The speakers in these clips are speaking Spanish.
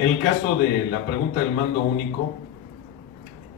En el caso de la pregunta del mando único,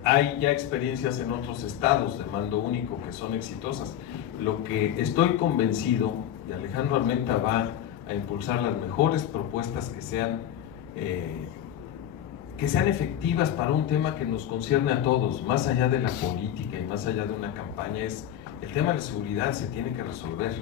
hay ya experiencias en otros estados de mando único que son exitosas. Lo que estoy convencido, y Alejandro Armenta va a impulsar las mejores propuestas que sean, eh, que sean efectivas para un tema que nos concierne a todos, más allá de la política y más allá de una campaña, es el tema de la seguridad se tiene que resolver